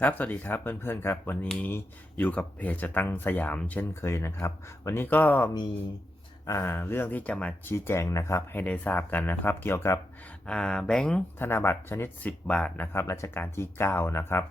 ครับ สวัสดีครับเพื่อนๆครับ วันนี้อยู่กับเพจจะตั้งสยามเช่นเคยนะครับ วันนี้ก็มีเรื่องที่จะมาชี้แจงนะครับ ให้ได้ทราบกันนะครับ เกี่ยวกับแบงค์ธนบัตรชนิด 10 บาทนะครับรัชกาลที่ 9 นะครับ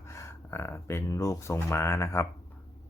เป็นรูปทรงม้านะครับ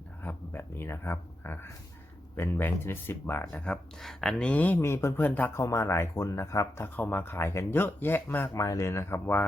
นะครับแบบนี้นะครับเป็นแบงค์ชนิด 10 บาทนะครับ อันนี้มีเพื่อนๆทักเข้ามาหลายคนนะครับทักเข้ามาขายกันเยอะแยะมากมายเลยนะครับว่า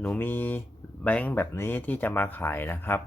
หนูมีแบงค์แบบนี้ที่จะมาขายนะครับ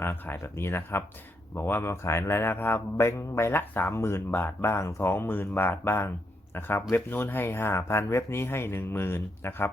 มาขายแบบนี้นะครับ บอกว่ามาขายในราคาแบงค์ใบละสามหมื่นบาทบ้างสองหมื่นบาทบ้างนะครับ เว็บนู้นให้ห้าพันเว็บนี้ให้หนึ่งหมื่นนะครับ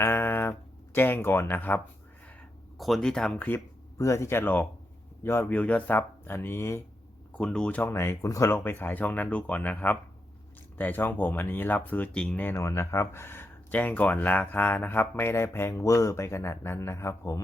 อ่าแจ้งก่อนนะครับ คนที่ทำคลิปเพื่อที่จะหลอกยอดวิวยอดซับอันนี้คุณดูช่องไหน คุณก็ลองไปขายช่องนั้นดูก่อนนะครับ แต่ช่องผมอันนี้รับซื้อจริงแน่นอนนะครับ แจ้งก่อนราคานะครับ ไม่ได้แพงเวอร์ไปขนาดนั้นนะครับผม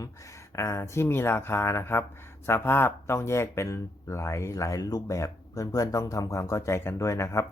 ที่มีราคานะครับ สภาพต้องแยกเป็นหลายหลายรูปแบบเพื่อนๆต้องทำความเข้าใจกันด้วยนะครับ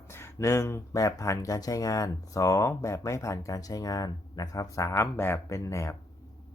1. แบบผ่านการใช้งาน 2. แบบไม่ผ่านการใช้งานนะครับ 3. แบบเป็นแหนบ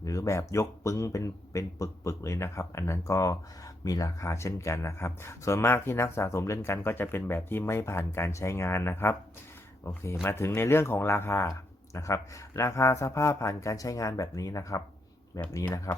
หรือแบบยกปึ้งเป็นเป็นปึกๆเลยนะครับ อันนั้นก็มีราคาเช่นกันนะครับ ส่วนมากที่นักสะสมเล่นกันก็จะเป็นแบบที่ไม่ผ่านการใช้งานนะครับ โอเค มาถึงในเรื่องของราคา นะครับ ราคาสภาพผ่านการใช้งานแบบนี้นะครับ แบบนี้นะครับ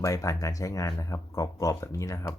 ใบผ่านการใช้งานนะครับ กรอบๆแบบนี้นะครับ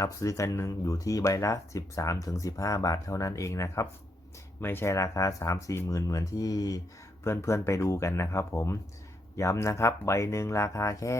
รับซื้อกันหนึ่งอยู่ที่ใบละ 13ถึง15 บาทเท่านั้นเองนะครับ ไม่ใช่ราคา 3 4หมื่นเหมือนที่เพื่อนๆไปดูกันนะครับ ผมย้ำนะครับ ใบหนึ่งราคาแค่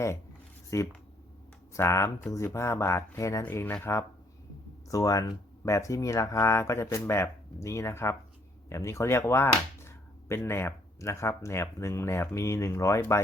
13ถึง15 บาทแค่นั้นเองนะครับ ส่วนแบบที่มีราคาก็จะเป็นแบบนี้นะครับ แบบนี้เขาเรียกว่า เป็นแหนบนะครับแหนบหนึ่งแหนบมี 100 ใบ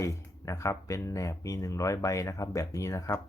นะครับ เป็นแหนบมี 100 ใบนะครับแบบนี้นะครับ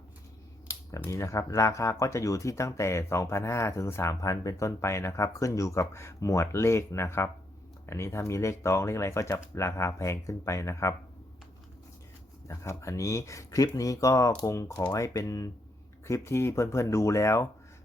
แบบนี้นะครับ ราคาก็จะอยู่ที่ตั้งแต่ 2,500ถึง3,000 เป็นต้นไปนะครับ ขึ้นอยู่กับหมวดเลขนะครับ อันนี้ถ้ามีเลขตองเลขอะไรก็จะราคาแพงขึ้นไปนะครับนะครับ อันนี้คลิปนี้ก็คงขอให้เป็นคลิปที่เพื่อนๆดูแล้ว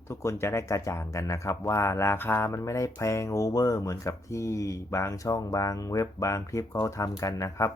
ทุกคนจะได้กระจ่างกันนะครับ ว่าราคามันไม่ได้แพงโอเวอร์เหมือนกับที่บางช่องบางเว็บบางคลิปเขาทำกันนะครับ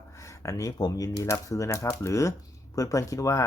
อันนี้ผมยินดีรับซื้อนะครับ หรือเพื่อนๆคิดว่า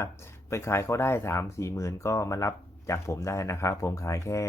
ไปขายเขาได้3 4หมื่นก็มารับจากผมได้นะครับ ผมขายแค่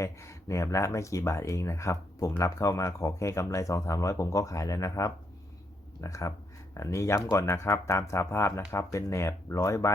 แหนบละไม่กี่บาทเองนะครับ ผมรับเข้ามาขอแค่กำไร2 3 0 0ผมก็ขายแล้วนะครับนะครับ อันนี้ย้ำก่อนนะครับ ตามสภาพนะครับเป็นแหนบร้อยใบ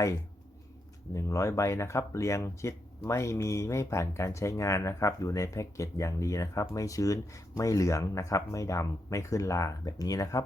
100ใบนะครับ เรียงชิด ไม่มีไม่ผ่านการใช้งานนะครับ อยู่ในแพ็กเกจอย่างดีนะครับ ไม่ชื้นไม่เหลืองนะครับ ไม่ดำไม่ขึ้นลาแบบนี้นะครับ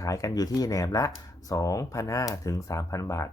ขายกันอยู่ที่แหนบละ 2,500ถึง 3,000 บาท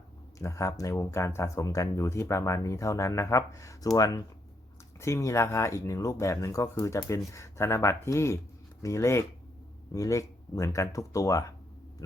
นะครับ ในวงการสะสมกันอยู่ที่ประมาณนี้เท่านั้นนะครับ ส่วนที่มีราคาอีกหนึ่งรูปแบบหนึ่งก็คือจะเป็นธนบัตรที่มีเลขมีเลขเหมือนกันทุกตัว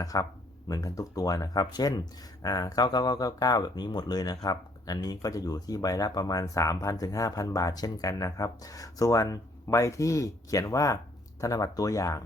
นะครับ เหมือนกันทุกตัวนะครับ เช่นอ่า9999 แบบนี้หมดเลยนะครับ อันนี้ก็จะอยู่ที่ใบละประมาณ 3,000ถึง5,000 บาทเช่นกันนะครับ ส่วนใบที่เขียนว่าธนบัตรตัวอย่าง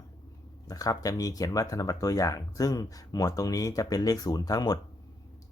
นะครับ จะมีเขียนว่าธนบัตรตัวอย่าง ซึ่งหมวดตรงนี้จะเป็นเลขศูนย์ทั้งหมด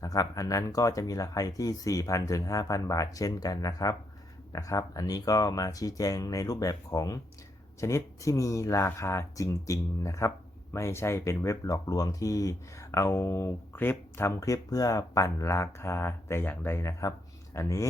นะครับ อันนั้นก็จะมีราคาที่ 4,000ถึง5,000 บาทเช่นกันนะครับนะครับ อันนี้ก็มาชี้แจงในรูปแบบของชนิดที่มีราคาจริง ๆ นะครับ ไม่ใช่เป็นเว็บหลอกลวงที่เอาคลิปทำคลิปเพื่อปั่นราคาแต่อย่างใดนะครับ อันนี้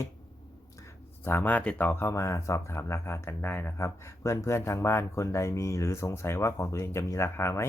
สามารถติดต่อเข้ามาสอบถามราคากันได้นะครับ เพื่อนๆทางบ้านคนใดมี หรือสงสัยว่าของตัวเองจะมีราคาไหม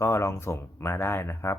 ก็ลองส่งมาได้นะครับ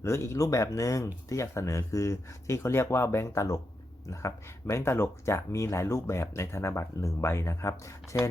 หรืออีกรูปแบบหนึ่งที่อยากเสนอคือที่เขาเรียกว่าแบงก์ตลกนะครับแบงก์ตลกจะมีหลายรูปแบบในธนบัตร1ใบนะครับ เช่น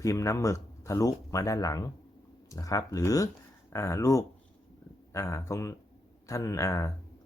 พิมพ์น้ำหมึกทะลุมาด้านหลังนะครับ หรือ อ่ารูปตรงท่าน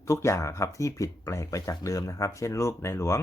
ทุกอย่างครับที่ผิดแปลกไปจากเดิมนะครับ เช่นรูปในหลวง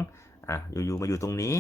ออยู่ๆมาอยู่ตรงนี้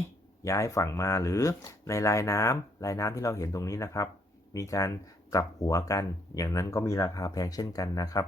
ย้ายฝั่งมาหรือในลายน้ำลายน้ำที่เราเห็นตรงนี้นะครับ มีการกลับหัวกัน อย่างนั้นก็มีราคาแพงเช่นกันนะครับ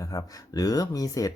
นะครับ หรือมีเศษ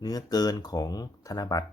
เนื้อเกินของธนบัตร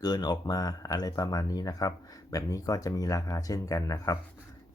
เกินออกมาอะไรประมาณนี้นะครับ แบบนี้ก็จะมีราคาเช่นกันนะครับ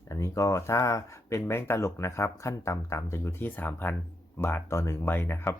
อันนี้ก็ถ้าเป็นแบงก์ตลกนะครับ ขั้นต่ำๆจะอยู่ที่ 3,000 บาทต่อ 1 ใบนะครับ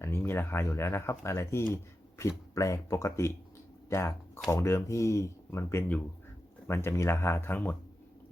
อันนี้มีราคาอยู่แล้วนะครับ อะไรที่ผิดแปลกปกติจากของเดิมที่มันเป็นอยู่ มันจะมีราคาทั้งหมด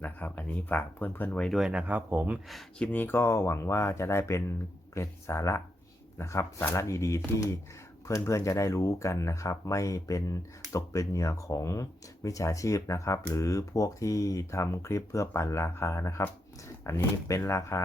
นะครับ อันนี้ฝากเพื่อนๆไว้ด้วยนะครับ ผมคลิปนี้ก็หวังว่าจะได้เป็นเกร็ดสาระนะครับ สาระดีๆที่ เพื่อนๆจะได้รู้กันนะครับ ไม่เป็นตกเป็นเหยื่อของมิจฉาชีพนะครับ หรือพวกที่ทำคลิปเพื่อปั่นราคานะครับ อันนี้เป็นราคา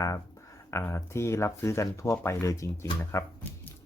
ที่รับซื้อกันทั่วไปเลยจริง ๆนะครับ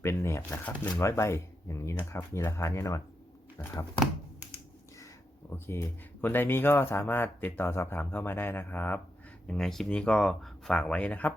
เป็นแหนบนะครับ 100 ใบอย่างนี้นะครับ มีราคาแน่นอนนะครับโอเคคนใดมีก็สามารถติดต่อสอบถามเข้ามาได้นะครับยังไงคลิปนี้ก็ฝากไว้นะครับ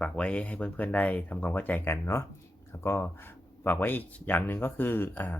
ฝากไว้ให้เพื่อนๆได้ทำความเข้าใจกันเนาะแล้วก็ ฝากไว้อีกอย่างหนึ่งก็คืออ่า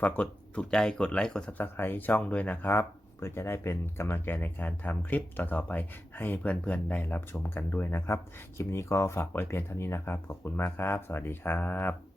ฝากกดถูกใจกดไลค์กด subscribe ช่องด้วยนะครับ เพื่อจะได้เป็นกำลังใจในการทำคลิปต่อๆไปให้เพื่อนๆได้รับชมกันด้วยนะครับ คลิปนี้ก็ฝากไว้เพียงเท่านี้นะครับ ขอบคุณมากครับ สวัสดีครับ